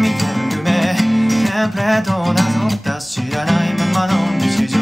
見てる夢テンプレートをなぞった知らないままの日常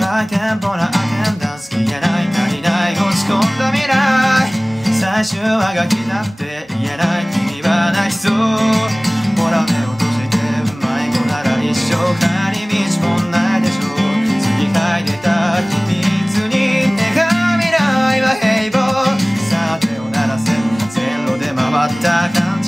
ハイテンポなアテンダンス消えない足りない落ち込んだ未来最終話が来たって言えない君は泣きそうほら目を閉じてうまい子なら一生帰り道もないでしょう次書いてた秘密に願う未来は平凡さあ手を鳴らせ線路で回った感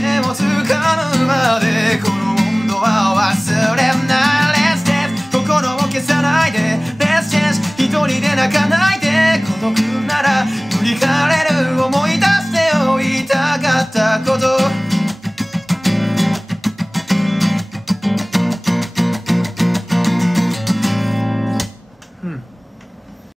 手を掴むまでこの